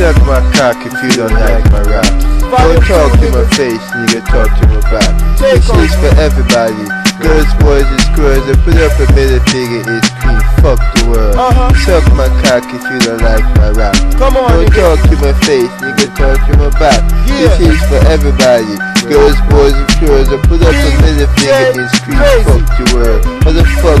Suck my cock if you don't like my rap. Don't talk to my face, nigga, talk to my back. This is for everybody. Girls, boys, and squares, and put up a middle finger, it's clean. Fuck the world. Uh-huh. Suck my cock if you don't like my rap. Come on, Don't talk to my face, nigga, talk to my back. This is for everybody. Girls, boys, and squares, and put up a middle finger, it's. Crazy. Fuck the world. What the fuck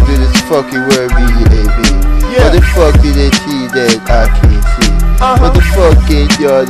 do this fucking word be, AB? Yeah. What the fuck do they see that I can't see? What the fuck ain't y'all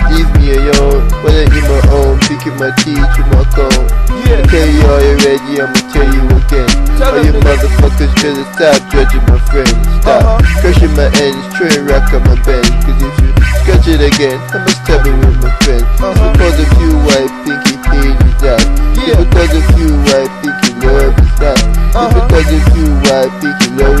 leave me alone? When I eat my own, picking my teeth with my comb. Yeah. I tell you already, I'ma tell you again. Tell All you motherfuckers better stop judging my friends. Stop Uh-huh. crushing my ends, train rock on my bend. Cause if you scratch it again, I'ma stab it with my friends. Uh-huh. It's because of you why Pinky pain is that. Yeah. It's because of you why Pinky love is that. Uh-huh. It's because of you why Pinky love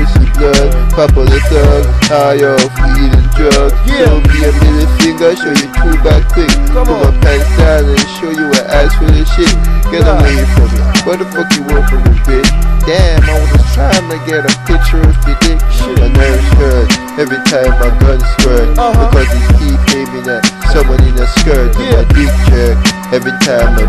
is see blood. Pop on the thug, high off and drugs. Yeah. Show me a middle finger, show you two back quick. Come Put on. my pants down and show you an ass full of shit. Get Nah. away from me. What the fuck you want from me, bitch? Damn, I was just trying to get a picture of your dick. Shit. My nerves hurt every time my gun squirt. Uh-huh. Because he keep aiming at someone in a skirt. And Yeah. my dick jerk every time my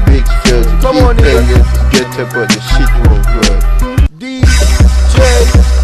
bitch feels. Come keep on, nigga. get up, but the shit won't work. DJ.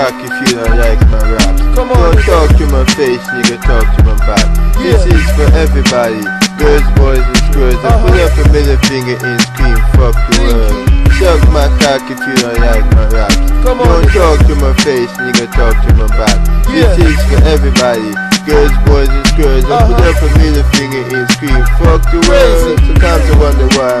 Cock if you don't like my raps. Come on, Don't talk to my face, nigga, talk to my back. This is for everybody. Girls, boys, and squares. And put up a middle finger and scream, fuck the world. Suck my cock if you don't like my raps. Come on, Don't talk to my face, nigga, talk to my back. Yeah. This is for everybody. Girls, boys, and squares. And put up a middle finger and scream, fuck the world. Sometimes I wonder why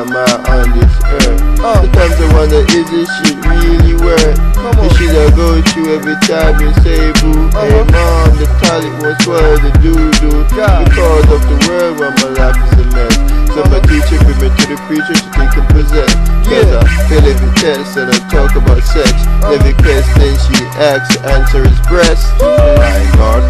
am I on this earth. Uh. Sometimes I wonder, is this shit really worth? The shit I go through every time you say boo. Hey mom, the toilet was swell the doo doo. Because of the world where my life is a mess. So my teacher bring me to the preacher to take and possess. Cause Yeah. I fail every test and I talk about sex. Every question she asks, the answer is breast. My God,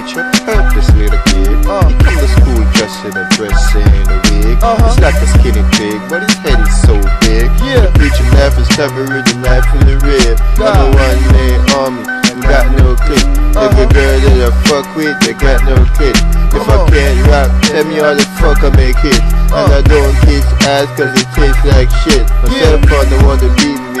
preacher, help this little kid. Uh. He come to school dressed in a dress and a wig. Uh-huh. It's like a skinny pig, but his head is so big. Yeah. The preacher knife is covered with a knife in the rib. I'm the God. one man army, and got no clip. Every Uh-huh. girl that I fuck with, they got no clip. If I can't rap, tell me how the fuck I make hits. And Uh. I don't kiss ass cause it tastes like shit. My Yeah. cell phone the one that beat me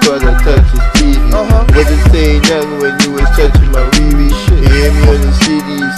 because I touch his TV. Uh-huh. Wasn't saying nothing when you was touching my wee wee. Shit. You hear me on the you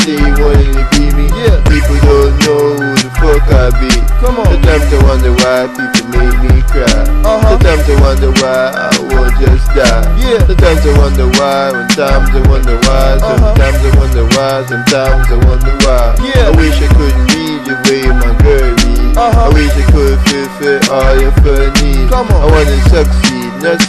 say you wanted to be me. Yeah. People don't know who the fuck I be. Come on. Sometimes I wonder why people make me cry. Uh-huh. Sometimes I wonder why I won't just die. Yeah. Sometimes I wonder why. Sometimes I wonder why. Uh-huh. Sometimes I wonder why. Sometimes I wonder why. Yeah. I wish I could read the way my girl read. Uh-huh. I wish I could fulfill all your fur needs. Come on. I wanna succeed, not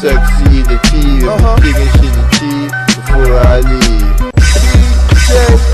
succeed, achieve. Uh-huh. I should achieve before I leave. DJ.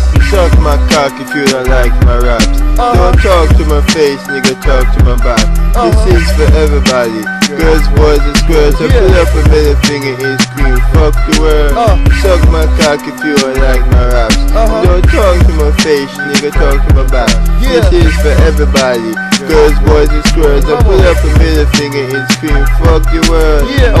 Suck my cock if you don't like my raps. Uh-huh. Don't talk to my face, nigga, talk to my back. Uh-huh. This is for everybody. Girls, boys, and squares. I Yeah. put up a middle finger and scream, fuck the world. Uh. Suck my cock if you don't like my raps. Don't talk to my face, nigga, talk to my back. Yeah. This is for everybody. Girls, boys, and squares. I put up a middle finger and scream, fuck the world. Yeah. I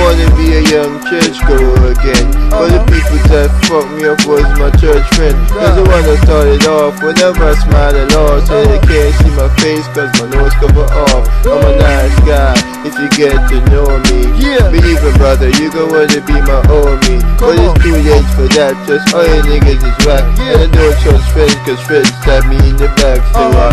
wanna be a young churchgoer again. But the people that fucked me up was my church friend. Cause the one that started off whenever I smile at all. So they can't see my face cause my nose cover off. I'm a nice guy if you get to know me. Yeah. Believe it, brother, you gon' wanna be my homie. Come but it's on. too late for that, just all you niggas is whack. Yeah. And I don't trust friends cause friends stab me in the back. So Uh-huh.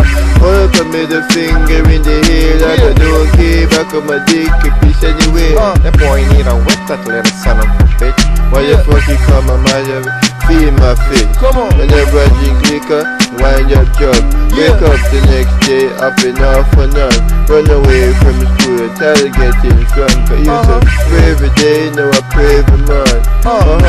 I hold up a middle finger in the air like Yeah. I don't care. Back on my dick, a piece anyway. Uh. That boy need a whip, that little son of a bitch. Why Yeah. the fuck you come my mother feel my face? Come on. Whenever I drink liquor, wind up job. Yeah. Wake up the next day, up and off for none. Run away from school, try to get in front. I used Uh-huh. to pray every day, now I pray every month. Uh. My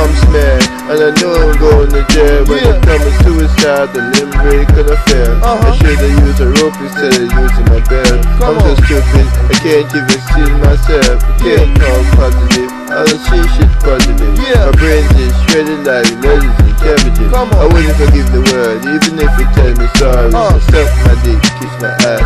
arms man, and I know I'm going to jail. When Yeah. it comes to suicide, the limb break and I fail. Uh-huh. I should've used a rope instead of using my belt. Come I'm so stupid, I can't even see myself. I can't talk positive, I don't see shit positive. Yeah. My brains is shredded like lettuce and cabbages. Come on. I wouldn't forgive the world, even if it tell me sorry. Uh. So suck my dick, kiss my ass,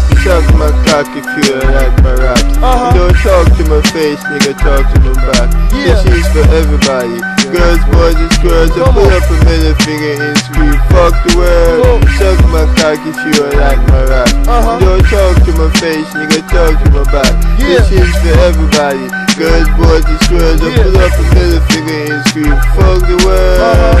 I Come put up a middle finger and scream, fuck the world. Suck my cock if you don't like my rap. Uh-huh. Don't talk to my face, nigga, talk to my back. Yeah. This is for everybody. Girls, boys, and I Yeah. put up a middle finger and scream, fuck the world. Uh-huh.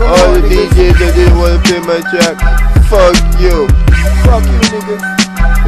All on, the niggas. DJs that didn't wanna play my track, fuck you. Fuck you, niggas.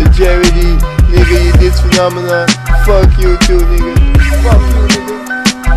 The Jerry D, nigga, you this phenomenon. Fuck you too, nigga. Fuck you, nigga.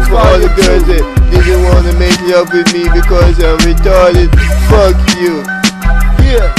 For all the girls that wanna make love with me because I'm retarded, fuck you. Yeah.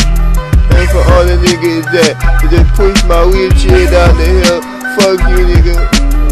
And for all the niggas that just push my wheelchair down the hill, fuck you, nigga.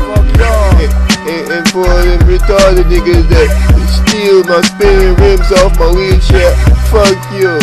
Fuck y'all. And, and, and for all them retarded niggas that steal my spinning rims off my wheelchair, fuck you.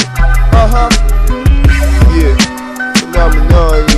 Uh-huh. Yeah, phenomenon,